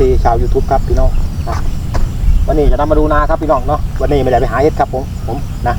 FC ชาว YouTube ครับพี่น้องนะวันนี้จะนำมาดูนาครับพี่น้องเนาะวันนี้ไม่ได้ไปหาเห็ดครับผมผมนะ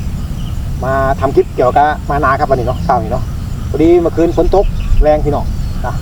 มาทำคลิปเกี่ยวกับมานาครับวันนี้เนาะเช้านี้เนาะพอดีเมื่อคืนฝนตกแรงพี่น้องนะ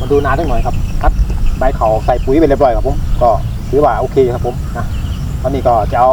มาดูนาได้หน่อยครับคัดใบเขาใส่ปุ๋ยไปเรียบร้อยครับผมก็ถือว่าโอเคครับผมนะวันนี้ก็จะเอา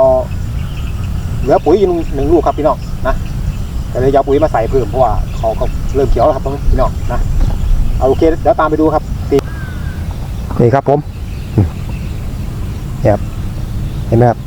เหลือปุ๋ยหนึ่งลูกครับพี่น้องนะก็เลยเอาปุ๋ยมาใส่เพิ่มเพราะว่าเขาก็เริ่มเขียวแล้วครับพี่น้องนะเอาโอเคเดี๋ยวตามไปดูครับ นี่ครับผมเนี่ยครับเห็นไหมครับ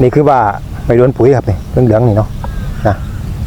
นี่คือว่าไม่โดนปุ๋ยครับนี่เรื่องเหลืองๆนี่เนาะนะ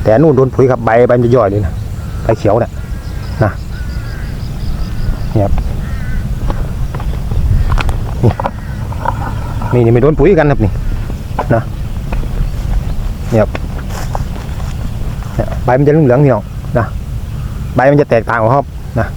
แต่นู่นโดนปุ๋ยครับใบใบมันจะย่อยเลยนะใบเขียวเนี่ยนะเนี่ยครับนี่นี่นี่ไม่โดนปุ๋ยกันครับนี่นะเนี่ยครับเนี่ยใบมันจะเหลืองๆนี่เนาะนะใบมันจะแตกต่างกันครับนะ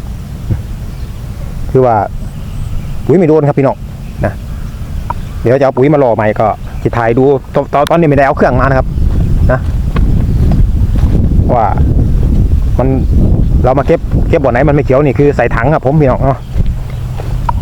คือว่า ปุ๋ยไม่โดนครับพี่น้องนะเดี๋ยวจะเอาปุ๋ยมาหล่อใหม่ก็จิถ่ายดูตอนตอนนี้ไม่ได้เอาเครื่องมานะครับนะว่ามันเรามาเก็บเก็บบ่อไหนมันไม่เขียวนี่คือใส่ถังครับผมพี่น้องเนาะ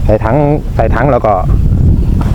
ใส่ถังใส่ถังแล้วก็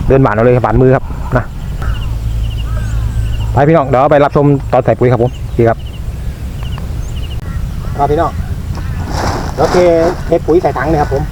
เดินหวานเอาเลยหวานมือครับนะไปพี่น้องเดี๋ยวไปรับชมตอนใส่ปุ๋ยครับผมพี่ครับครับพี่น้องแล้วเทเทปุ๋ยใส่ถังเลยครับผม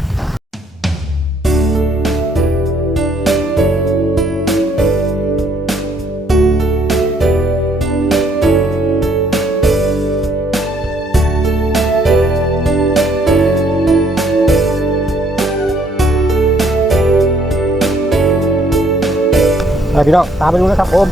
พี่น้องตามไปดูนะครับผม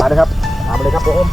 มาเลยครับตามไปเลยครับผม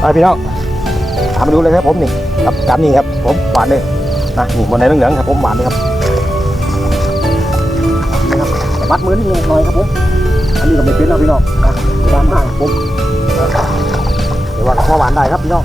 ไปพี่น้องตามไปดูเลยครับผมนี่ครับการนี่ครับผมหวานเลยนะนี่บนไหนเหลืองๆครับผมหวานเลยครับนะครับแต่มัดมือนิดหน่อยครับผมอันนี้ก็ไม่เป็นแล้วพี่น้องนะตามห้างผมเดี๋ยวว่าพอหวานได้ครับพี่น้อง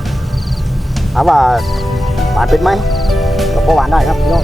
ถามว่าหวานเป็นไหมก็พอหวานได้ครับพี่น้อง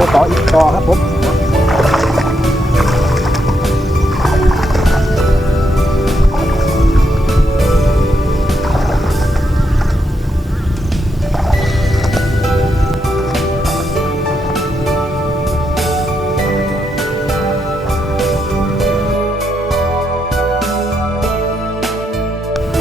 ูต่ออีกต่อครับผม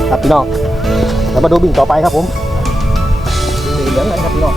ครับพี่น้องแล้วมาดูบิ่งต่อไปครับผมบิ่งเหลืองไหนครับพี่น้อง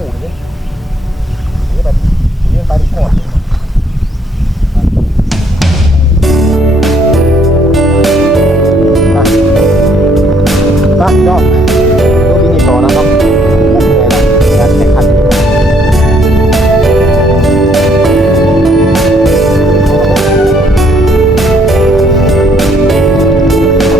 ปขู่ขู่อย่างเงี้ยหรือแบบหรือไปเป็นโคตรมามาก็ดูที่นี่ต่อนะครับ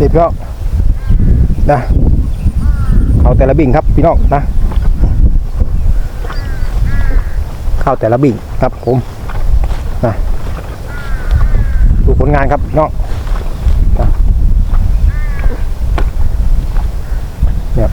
นี่พี่น้องนะเอาแต่ละบิ่งครับพี่น้องนะเข้าแต่ละบิ่งครับผมนะดูผลงานครับพี่น้องนะเนี่ย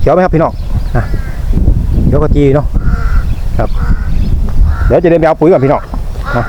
เขียวไหมครับพี่น้องนะเดี๋ยวก็จีเนาะครับเดี๋ยวจะเดินไปเอาปุ๋ยก่อนพี่น้องนะ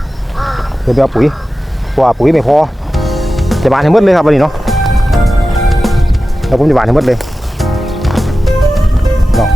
เดินไปเอาปุ๋ยเพราะว่าปุ๋ยไม่พอ จะบานให้หมดเลยครับวันนี้เนาะแล้วผมจะบานให้หมดเลยเนาะ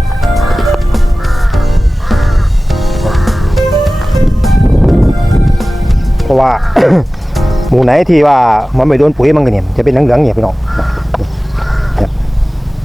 เพราะว่า หมูไหนที่ว่ามันไม่โดนปุ๋ยมันก็เนี่ยจะเป็นเหลืองๆเนี่ยพี่น้องเนี่ย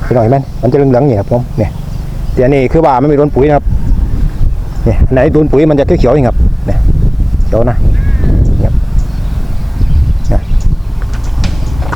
พี่น้องเห็นไหมมันจะเหลืองๆเนี่ยครับผมเนี่ยเดี๋ยวนี้คือว่าไม่โดนปุ๋ยนะครับเนี่ยอันไหนโดนปุ๋ยมันจะเขียวๆอย่างครับเนี่ยเขียวนะเนี่ยเนี่ย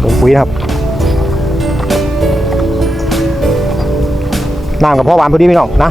โดนปุ๋ยครับน้ำกับพ่อหวานพอดีพี่น้องนะ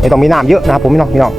ไม่ต้องมีน้ำเยอะนะครับผมพี่น้องพี่น้อง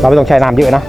เราไม่ต้องใช้น้ำเยอะนะ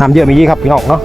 น้ำเยอะมียี่ครับพี่น้องเนาะ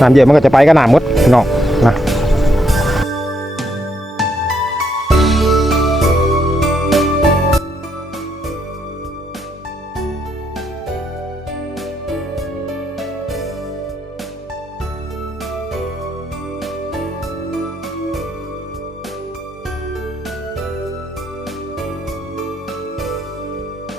น้ำเยอะมันก็จะไปก็น้ำหมดพี่น้องนะ